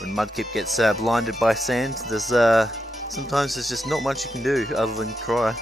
when Mudkip gets uh, blinded by sand, there's uh, sometimes there's just not much you can do other than cry.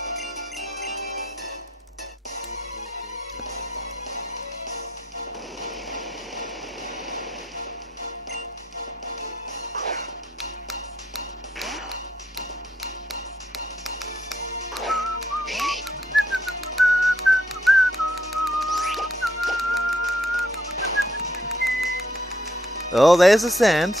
Oh, there's the sand.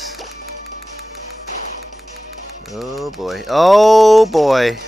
Oh boy. Oh boy.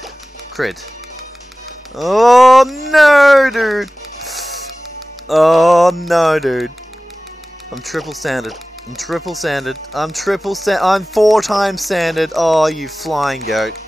Crit. Oh no, dude. Oh no, dude. I'm triple sanded. I'm triple sanded. I'm triple sand. I'm four times sanded. Oh, you flying goat.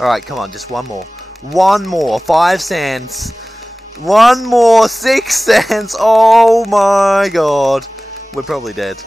Alright, come on, just one more. One more. Five sands. One more. Six sands. Oh my god. We're probably dead.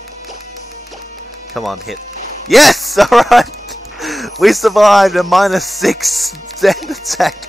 Come on, hit. Yes! Alright! We survived a minus six sand attack.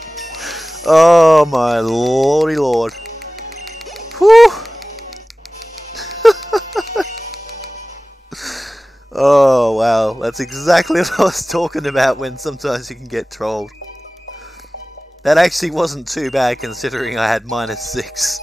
Oh my lordy lord. Whew! oh wow, that's exactly what I was talking about when sometimes you can get trolled. That actually wasn't too bad considering I had minus six.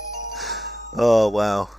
Oh wow.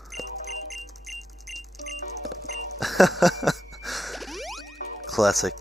Classic